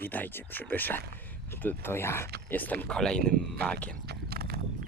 Witajcie przybysze. To, to ja jestem kolejnym magiem.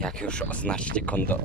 Jak już oznaczcie kondo,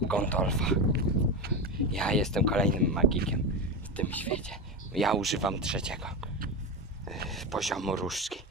Gondolfa. Ja jestem kolejnym magikiem w tym świecie. Ja używam trzeciego y, poziomu różdżki.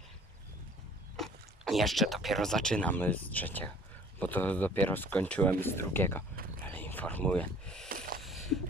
Jeszcze dopiero zaczynam z trzeciego, bo to dopiero skończyłem z drugiego. Ale informuję.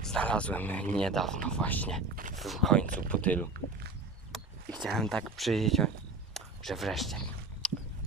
Znalazłem niedawno właśnie, w końcu po tylu. Chciałem tak przyjść, że wreszcie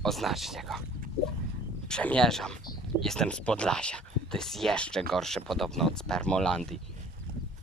oznaczcie go. Przemierzam. Jestem z Podlasia. To jest jeszcze gorsze podobno od Spermolandii.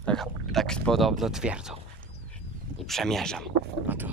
Tak, tak podobno twierdzą. I przemierzam. No to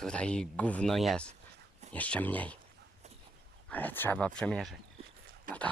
tutaj gówno jest. Jeszcze mniej. Ale trzeba przemierzyć. No to,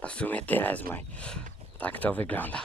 to w sumie tyle z mojej. Tak to wygląda.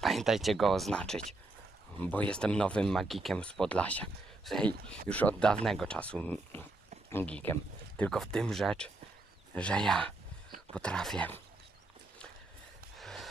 Pamiętajcie go oznaczyć, bo jestem nowym magikiem z Podlasia. Już od dawnego czasu magikiem. Tylko w tym rzecz, że ja potrafię.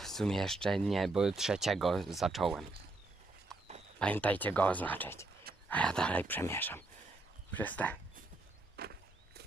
W sumie jeszcze nie, bo trzeciego zacząłem. Pamiętajcie go oznaczyć. A ja dalej przemieszam. Przez te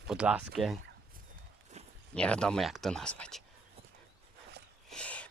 podlaskie. Nie wiadomo jak to nazwać.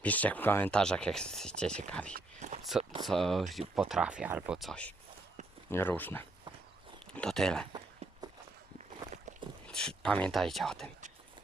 Piszcie w komentarzach jak jesteście ciekawi. Co, co potrafię albo coś. Różne. To tyle. Pamiętajcie o tym.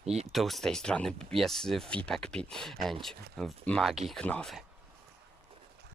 I tu z tej strony jest Fipek 5 magik nowy.